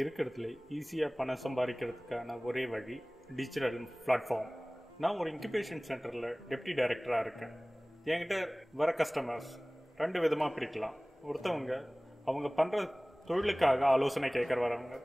இப்போ இருக்கிறதுல ஈஸியாக பணம் சம்பாதிக்கிறதுக்கான ஒரே வழி டிஜிட்டல் பிளாட்ஃபார்ம் நான் ஒரு இன்குபேஷன் சென்டரில் டெப்டி டைரக்டராக இருக்கேன். என்கிட்ட வர கஸ்டமர்ஸ் ரெண்டு விதமாக பிரிக்கலாம். ஒருத்தவங்க அவங்க பண்ணுற தொழிலுக்காக ஆலோசனை கேட்குற வரவங்க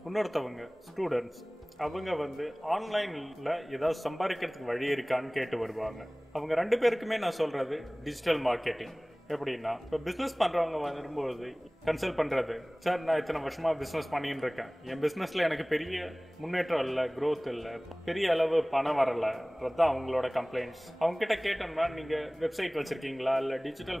இன்னொருத்தவங்க ஸ்டூடெண்ட்ஸ் அவங்க வந்து ஆன்லைனில் ஏதாவது சம்பாதிக்கிறதுக்கு வழி இருக்கான்னு கேட்டு வருவாங்க. அவங்க ரெண்டு பேருக்குமே நான் சொல்கிறது டிஜிட்டல் மார்க்கெட்டிங் எப்படின்னா இப்போ பிஸ்னஸ் பண்ணுறவங்க வரும்போது கன்சல்ட் பண்ணுறது சார் நான் இத்தனை வருஷமாக பிஸ்னஸ் பண்ணிட்டு இருக்கேன் என் பிஸ்னஸில் எனக்கு பெரிய முன்னேற்றம் இல்லை க்ரோத் இல்லை. பெரிய அளவு பணம் வரலைன்றது அதுதான் அவங்களோட கம்ப்ளைண்ட்ஸ் அவங்ககிட்ட கேட்டோம்னா நீங்கள் வெப்சைட் வச்சுருக்கீங்களா? இல்லை டிஜிட்டல்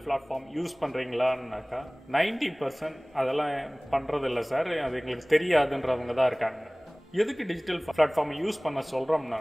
பிளாட்ஃபார்ம் யூஸ் பண்ணுறீங்களான்னாக்கா நைன்டி பர்சன்ட் அதெல்லாம் பண்ணுறது இல்லை சார் அது எங்களுக்கு தெரியாதுன்றவங்க தான் இருக்காங்க. எதுக்கு டிஜிட்டல் பிளாட்ஃபார்மை யூஸ் பண்ண சொல்கிறோம்னா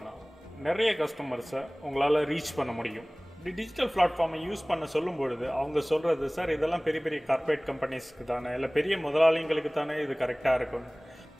நிறைய கஸ்டமர்ஸை உங்களால் ரீச் பண்ண முடியும். டிஜிட்டல் பிளாட்ஃபார்மை யூஸ் பண்ண சொல்லும் பொழுது அவங்க சொல்கிறது சார் இதெல்லாம் பெரிய பெரிய கார்ப்பரேட் கம்பெனிஸ்க்கு தானே இல்லை பெரிய முதலாளிங்களுக்கு தானே இது கரெக்டாக இருக்கும்?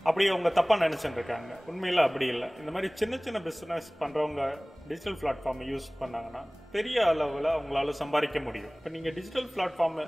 அப்படி அவங்க தப்பாக நினச்சிட்டு இருக்காங்க உண்மையில் அப்படி இல்லை. இந்த மாதிரி சின்ன சின்ன பிஸ்னஸ் பண்ணுறவங்க டிஜிட்டல் பிளாட்ஃபார்மை யூஸ் பண்ணாங்கன்னா பெரிய அளவில் அவங்களால சம்பாதிக்க முடியும். இப்போ நீங்கள் டிஜிட்டல் பிளாட்ஃபார்மை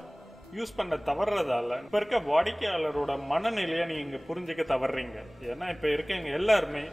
யூஸ் பண்ண தவறுறதால இப்போ இருக்க வாடிக்கையாளரோட மனநிலையை நீங்கள் புரிஞ்சுக்க தவறுறீங்க ஏன்னா இப்போ இருக்கவங்க எல்லாருமே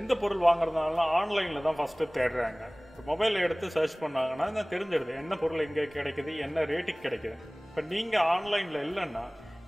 எந்த பொருள் வாங்குறதுனாலும் ஆன்லைனில் தான் ஃபஸ்ட்டு தேடுறாங்க. இப்போ எடுத்து சர்ச் பண்ணாங்கன்னா நான் தெரிஞ்சிடுது. என்ன பொருள் எங்கே கிடைக்குது? என்ன ரேட்டுக்கு கிடைக்குது? இப்போ நீங்கள் ஆன்லைனில் இல்லைன்னா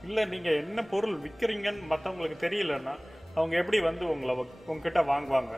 இல்லை நீங்கள் என்ன பொருள் விற்கிறீங்கன்னு மற்றவங்களுக்கு தெரியலன்னா அவங்க எப்படி வந்து உங்களை உங்ககிட்ட வாங்குவாங்க?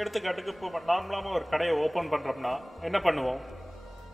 எடுத்துக்காட்டுக்கு இப்போ நார்மலாக ஒரு கடையை ஓப்பன் பண்ணுறோம்னா என்ன பண்ணுவோம்?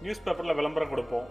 நியூஸ் பேப்பரில் விளம்பரம் கொடுப்போம்.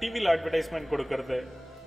டிவியில் அட்வர்டைஸ்மெண்ட் கொடுக்கறது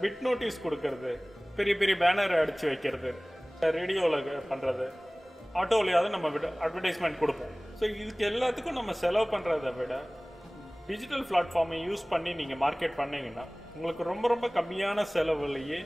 பிட் நோட்டீஸ் கொடுக்கறது பெரிய பெரிய பேனர் அடித்து வைக்கிறது ரேடியோவில் பண்ணுறது ஆட்டோவிலையாவது நம்ம விட அட்வர்டைஸ்மெண்ட் கொடுப்போம். ஸோ இதுக்கு எல்லாத்துக்கும் நம்ம செலவு பண்ணுறதை விட டிஜிட்டல் பிளாட்ஃபார்மை யூஸ் பண்ணி நீங்கள் மார்க்கெட் பண்ணீங்கன்னா உங்களுக்கு ரொம்ப ரொம்ப கம்மியான செலவுலையே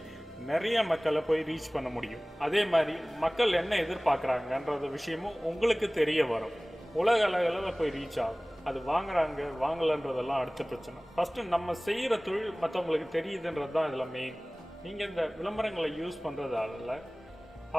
நிறைய மக்களை போய் ரீச் பண்ண முடியும். அதே மாதிரி மக்கள் என்ன எதிர்பார்க்குறாங்கன்றது விஷயமும் உங்களுக்கு தெரிய வரும். உலக அளவில் போய் ரீச் ஆகும். அது வாங்குறாங்க வாங்கலன்றதெல்லாம் அடுத்த பிரச்சனை. ஃபஸ்ட்டு நம்ம செய்கிற தொழில் மற்றவங்களுக்கு தெரியுதுன்றது தான் இதில் மெயின் நீங்கள் இந்த விளம்பரங்களை யூஸ் பண்ணுறதால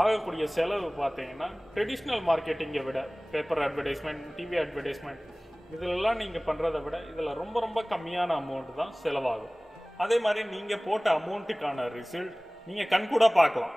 ஆகக்கூடிய செலவு பார்த்தீங்கன்னா ட்ரெடிஷ்னல் மார்க்கெட்டிங்கை விட பேப்பர் அட்வர்டைஸ்மெண்ட் டிவி அட்வர்டைஸ்மெண்ட் இதிலெல்லாம் நீங்கள் பண்ணுறதை விட இதில் ரொம்ப ரொம்ப கம்மியான அமௌண்ட் தான் செலவாகும். அதே மாதிரி நீங்கள் போட்ட அமௌண்ட்டுக்கான ரிசல்ட் நீங்கள் கண்கூட பார்க்கலாம்.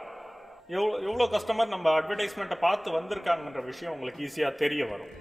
எவ்வளோ எவ்வளோ கஸ்டமர் நம்ம அட்வர்டைஸ்மெண்ட்டை பார்த்து வந்திருக்காங்கன்ற விஷயம் உங்களுக்கு ஈஸியாக தெரிய வரும்.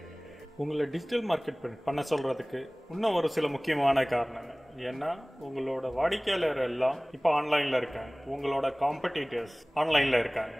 உங்களை டிஜிட்டல் மார்க்கெட் பண்ண சொல்கிறதுக்கு இன்னும் ஒரு சில முக்கியமான காரணங்கள் ஏன்னா உங்களோட வாடிக்கையாளர் எல்லாம் இப்போ ஆன்லைனில் இருக்காங்க. உங்களோட காம்படிட்டர்ஸ் ஆன்லைனில் இருக்காங்க.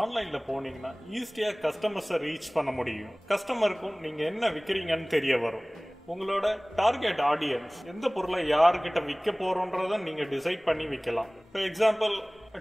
ஆன்லைனில் போனீங்கன்னா ஈஸியாக கஸ்டமர்ஸை ரீச் பண்ண முடியும். கஸ்டமருக்கும் நீங்கள் என்ன விற்கிறீங்கன்னு தெரிய வரும். உங்களோட டார்கெட் ஆடியன்ஸ் எந்த பொருளை யார்கிட்ட விற்க போகிறோன்றதை நீங்கள் டிசைட் பண்ணி விற்கலாம் இப்போ எக்ஸாம்பிள்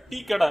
டீ கடை.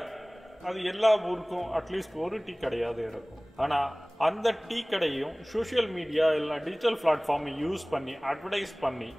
அது எல்லா ஊருக்கும் அட்லீஸ்ட் ஒரு டீ கடையாவது இருக்கும். ஆனால் அந்த டீ கடையும் சோஷியல் மீடியா இல்லை டிஜிட்டல் பிளாட்ஃபார்மை யூஸ் பண்ணி அட்வர்டைஸ் பண்ணி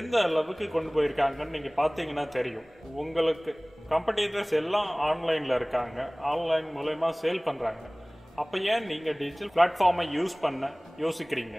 எந்த அளவுக்கு கொண்டு போயிருக்காங்கன்னு நீங்கள் பார்த்தீங்கன்னா தெரியும். உங்களுக்கு காம்படிட்டர்ஸ் எல்லாம் ஆன்லைனில் இருக்காங்க. ஆன்லைன் மூலயமா சேல் பண்ணுறாங்க அப்போ ஏன் நீங்கள் டிஜிட்டல் பிளாட்ஃபார்மை யூஸ் பண்ண யோசிக்கிறீங்க?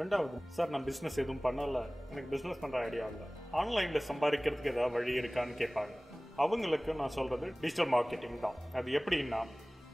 ரெண்டாவது சார் நான் பிஸ்னஸ் எதுவும் பண்ணலை. எனக்கு பிஸ்னஸ் பண்ணுற ஐடியா இல்லை. ஆன்லைனில் சம்பாதிக்கிறதுக்கு ஏதாவது வழி இருக்கான்னு கேட்பாங்க அவங்களுக்கு நான் சொல்கிறது டிஜிட்டல் மார்க்கெட்டிங் தான். அது எப்படின்னா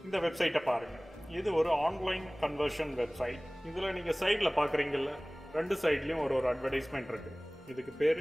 இந்த வெப்சைட்டை பாருங்கள் இது ஒரு ஆன்லைன் கன்வர்ஷன் வெப்சைட் இதில் நீங்கள் சைடில் பார்க்குறீங்கல்ல ரெண்டு சைட்லேயும் ஒரு ஒரு அட்வர்டைஸ்மெண்ட் இருக்குது இதுக்கு பேர்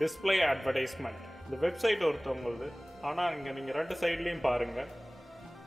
டிஸ்பிளே அட்வர்டைஸ்மெண்ட் இந்த வெப்சைட் ஒருத்தவங்களுது. ஆனால் இங்கே நீங்கள் ரெண்டு சைட்லேயும் பாருங்கள்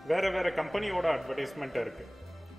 வேறு வேறு கம்பெனியோட அட்வர்டைஸ்மெண்ட் இருக்குது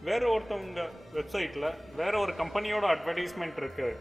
வேறு ஒருத்தவங்க வெப்சைட்டில் வேறு ஒரு கம்பெனியோட அட்வர்டைஸ்மெண்ட் இருக்குது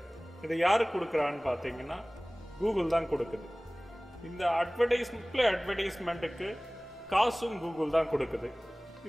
இதை யார் கொடுக்குறான்னு பார்த்தீங்கன்னா கூகுள் தான் கொடுக்குது. இந்த அட்வர்டைஸ்மெண்ட்ல அட்வர்டைஸ்மெண்ட்டுக்கு காசும் கூகுள் தான் கொடுக்குது.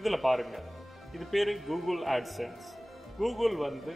இதில் பாருங்கள் இது பேர் கூகுள் ஆட்சன்ஸ் கூகுள் வந்து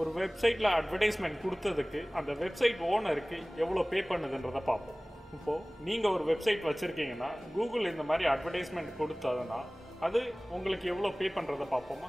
ஒரு வெப்சைட்டில் அட்வர்டைஸ்மெண்ட் கொடுத்ததுக்கு அந்த வெப்சைட் ஓனருக்கு எவ்வளோ பே பண்ணுதுன்றதை பார்ப்போம். இப்போது நீங்கள் ஒரு வெப்சைட் வச்சுருக்கீங்கன்னா கூகுள் இந்த மாதிரி அட்வர்டைஸ்மெண்ட் கொடுத்ததுன்னா அது உங்களுக்கு எவ்வளோ பே பண்ணுறதை பார்ப்போமா?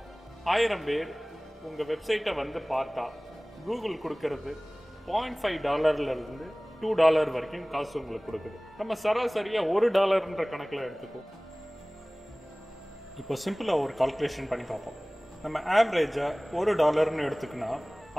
ஆயிரம் பேர் உங்கள் வெப்சைட்டை வந்து பார்த்தா கூகுள் கொடுக்கறது பாயிண்ட் ஃபைவ் டாலர்லேருந்து டூ டாலர் வரைக்கும் காசு உங்களுக்கு கொடுக்குது. நம்ம சராசரியாக ஒரு டாலர்ன்ற கணக்கில் எடுத்துக்குவோம் இப்போ சிம்பிளாக ஒரு கால்குலேஷன் பண்ணி பார்ப்போம். நம்ம ஆவரேஜாக ஒரு டாலர்னு எடுத்துக்கினா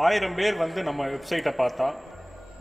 ஆயிரம் பேர் வந்து நம்ம வெப்சைட்டை பார்த்தா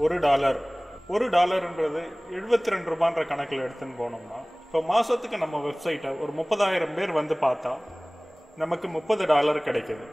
ஒரு டாலர். ஒரு டாலர்ன்றது எழுபத்தி ரெண்டு ரூபான்ற கணக்கில் எடுத்துன்னு போனோம்னா இப்போ மாதத்துக்கு நம்ம வெப்சைட்டை ஒரு முப்பதாயிரம் பேர் வந்து பார்த்தா நமக்கு முப்பது டாலர் கிடைக்குது.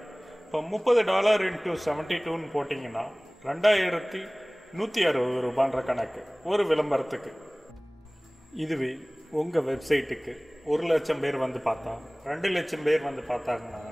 இப்போ முப்பது டாலர் இன்ட்டு செவன்ட்டி டூன்னு போட்டிங்கன்னா ரெண்டாயிரத்தி நூற்றி அறுபது ரூபான்ற கணக்கு ஒரு விளம்பரத்துக்கு. இதுவே உங்கள் வெப்சைட்டுக்கு ஒரு லட்சம் பேர் வந்து பார்த்தா ரெண்டு லட்சம் பேர் வந்து பார்த்தாங்கன்னா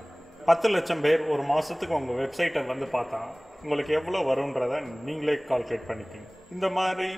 பத்து லட்சம் பேர் ஒரு மாதத்துக்கு உங்கள் வெப்சைட்டை வந்து பார்த்தா உங்களுக்கு எவ்வளோ வரும்ன்றத நீங்களே கால்குலேட் பண்ணிக்கிங்க. இந்த மாதிரி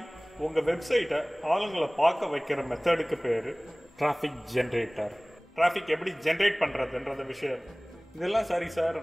உங்கள் வெப்சைட்டை ஆளுங்களை பார்க்க வைக்கிற மெத்தடுக்கு பேர் டிராஃபிக் ஜென்ரேட்டர் டிராஃபிக் எப்படி ஜென்ரேட் பண்ணுறதுன்றத விஷயம். இதெல்லாம் சரி சார்.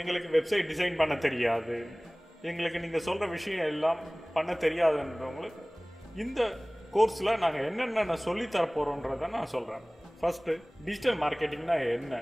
எங்களுக்கு வெப்சைட் டிசைன் பண்ண தெரியாது. எங்களுக்கு நீங்கள் சொல்கிற விஷயம் எல்லாம் பண்ண தெரியாதுன்றவங்களுக்கு இந்த கோர்ஸில் நாங்கள் என்னென்ன சொல்லித்தர போகிறோன்றதை நான் சொல்கிறேன் ஃபஸ்ட்டு டிஜிட்டல் மார்க்கெட்டிங்னா என்ன?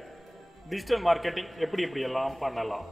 டிஜிட்டல் மார்க்கெட்டிங் எப்படி இப்படி எல்லாம் பண்ணலாம்?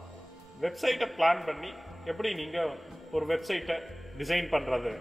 வெப்சைட்டை பிளான் பண்ணி எப்படி நீங்கள் ஒரு வெப்சைட்டை டிசைன் பண்ணுறது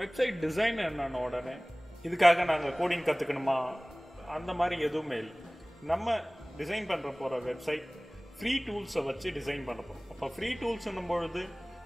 வெப்சைட் டிசைன் என்னன்னு உடனே இதுக்காக நாங்கள் கோடிங் கற்றுக்கணுமா அந்த மாதிரி எதுவுமே இல்லை. நம்ம டிசைன் பண்ணுற போகிற வெப்சைட் ஃப்ரீ டூல்ஸை வச்சு டிசைன் பண்ண போகிறோம் அப்போ ஃப்ரீ டூல்ஸ்னும் பொழுது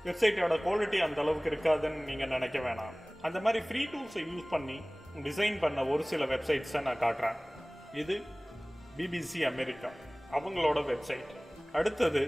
வெப்சைட்டோட குவாலிட்டி அந்த அளவுக்கு இருக்காதுன்னு நீங்கள் நினைக்க வேணாம். அந்த மாதிரி ஃப்ரீ டூல்ஸை யூஸ் பண்ணி டிசைன் பண்ண ஒரு சில வெப்சைட்ஸை நான் காட்டுறேன். இது பிபிசி அமெரிக்கா அவங்களோட வெப்சைட் அடுத்தது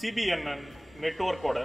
சிபிஎன்என் நெட்ஒர்க்கோட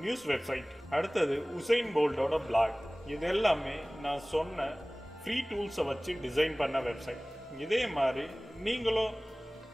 நியூஸ் வெப்சைட் அடுத்தது உசைன் போல்டோட பிளாக் இது எல்லாமே நான் சொன்ன ஃப்ரீ டூல்ஸை வச்சு டிசைன் பண்ண வெப்சைட் இதே மாதிரி நீங்களும்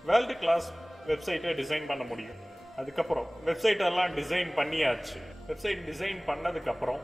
வேர்ல்டு கிளாஸ் வெப்சைட்டை டிசைன் பண்ண முடியும். அதுக்கப்புறம் வெப்சைட்டெல்லாம் டிசைன் பண்ணியாச்சு. வெப்சைட் டிசைன் பண்ணதுக்கப்புறம்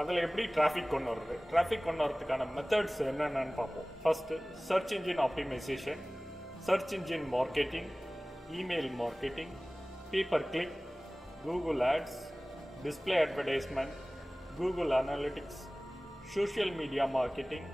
அதில் எப்படி டிராஃபிக் கொண்டு வருது? டிராஃபிக் கொண்டு வரதுக்கான மெத்தட்ஸ் என்னென்னு பார்ப்போம். First search engine optimisation search engine marketing email marketing paper click Google ads display advertisement Google analytics social media marketing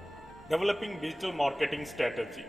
developing digital marketing strategy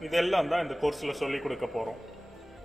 இதெல்லாம் தான் இந்த கோர்ஸில் சொல்லிக் கொடுக்க போகிறோம்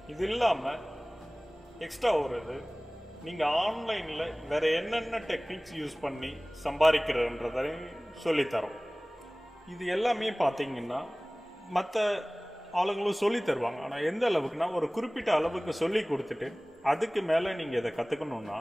இது இல்லாமல் எக்ஸ்ட்ரா ஒரு இது நீங்கள் ஆன்லைனில் வேறு என்னென்ன டெக்னிக்ஸ் யூஸ் பண்ணி சம்பாதிக்கிறன்றதையும் சொல்லித்தரோம் இது எல்லாமே பார்த்தீங்கன்னா மற்ற ஆளுங்களும் சொல்லி தருவாங்க. ஆனால் எந்த அளவுக்குனா ஒரு குறிப்பிட்ட அளவுக்கு சொல்லி கொடுத்துட்டு அதுக்கு மேலே நீங்கள் இதை கற்றுக்கணுன்னா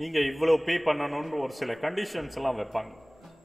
நீங்கள் இவ்வளோ பே பண்ணணும்னு ஒரு சில கண்டிஷன்ஸ் எல்லாம் வைப்பாங்க.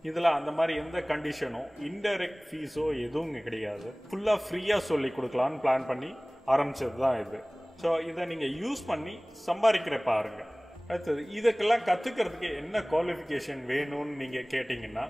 இதில் அந்த மாதிரி எந்த கண்டிஷனும் இன்டைரக்ட் ஃபீஸோ எதுவும் இங்கே கிடையாது ஃபுல்லாக ஃப்ரீயாக சொல்லி கொடுக்கலான்னு பிளான் பண்ணி ஆரம்பிச்சது தான் இது. ஸோ இதை நீங்கள் யூஸ் பண்ணி சம்பாதிக்கிற பாருங்க. அடுத்தது இதுக்கெல்லாம் கற்றுக்கிறதுக்கு என்ன குவாலிஃபிகேஷன் வேணும்னு நீங்கள் கேட்டிங்கன்னா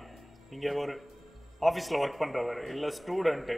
நீங்கள் ஒரு ஆஃபீஸில் ஒர்க் பண்ணுறவர் இல்லை ஸ்டூடெண்ட்டு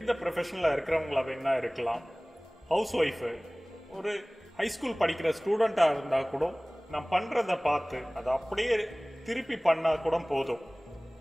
இந்த ப்ரொஃபஷனில் இருக்கிறவங்களா வேணா இருக்கலாம். ஹவுஸ் ஒய்ஃபு ஒரு ஹைஸ்கூல் படிக்கிற ஸ்டூடெண்ட்டாக இருந்தால் கூட நான் பண்ணுறத பார்த்து அதை அப்படியே திருப்பி பண்ணால் கூட போதும்.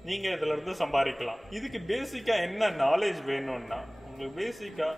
நீங்கள் இதிலிருந்து சம்பாதிக்கலாம். இதுக்கு பேசிக்காக என்ன நாலேஜ் வேணும்னா உங்களுக்கு பேசிக்காக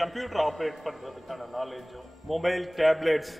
கம்ப்யூட்டர் ஆப்ரேட் பண்ணுறதுக்கான நாலேஜும் மொபைல் டேப்லெட்ஸ்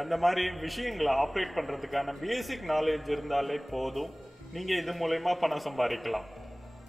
அந்த மாதிரி விஷயங்களை ஆப்ரேட் பண்ணுறதுக்கான பேசிக் நாலேஜ் இருந்தாலே போதும். நீங்கள் இது மூலயமா பணம் சம்பாதிக்கலாம்.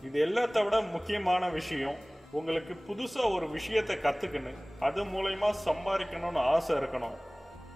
இது எல்லாத்த விட முக்கியமான விஷயம். உங்களுக்கு புதுசாக ஒரு விஷயத்தை கற்றுக்கணும் அது மூலயமா சம்பாதிக்கணும்னு ஆசை இருக்கணும்.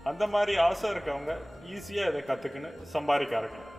அந்த மாதிரி ஆசை இருக்கவங்க ஈஸியாக இதை கற்றுக்கணும் சம்பாதிக்க இருக்கணும்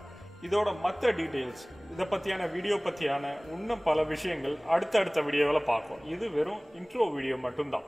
இதோட மற்ற டீட்டெயில்ஸ் இதை பற்றியான வீடியோ பற்றியான இன்னும் பல விஷயங்கள் அடுத்தடுத்த வீடியோவில் பார்ப்போம். இது வெறும் இன்ட்ரோ வீடியோ மட்டும்தான்.